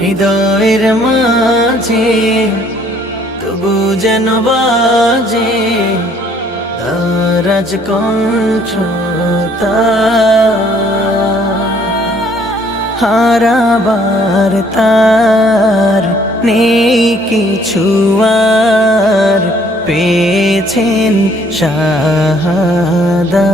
হৃদয়ের মাঝে, তবু যেন বাজে তারাজ কণ্ঠতা হারাবার তার নেই কিছু আর, পেয়েছেন শাহাদা।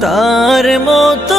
তার মতো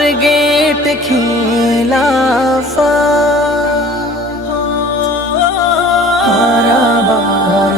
চার গেট খিলাফা হারাবার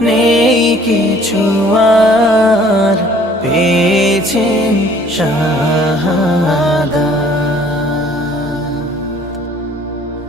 নেই কিছু আর পেয়েছেন শাহাদা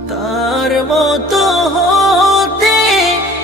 তার মতো হতে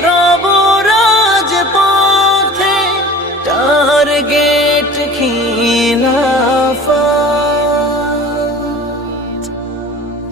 রবরাজ পথে তার গেট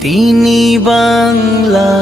তিনি বাংলা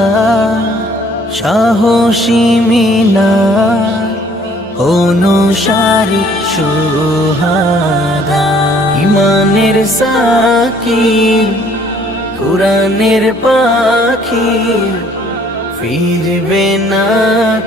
সাহসী মিনার অনুসারী সুহাদা। ইমানের সাকি কোরআনের পাখি ফিরবে না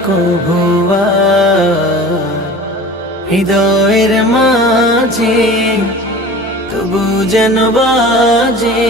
কভুয়া হৃদয়ের মাঝে তবু যেন বাজে।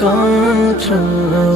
কণ্ঠতা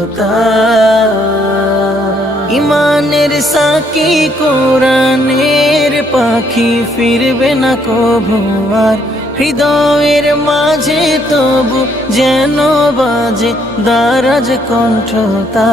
ইমানের সাকি কোরআনের পাখি ফিরবে না কভুয়ার হৃদয়ের মাঝে তবু যেন বাজে দারাজ কণ্ঠতা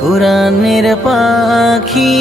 কোরআনের পাখি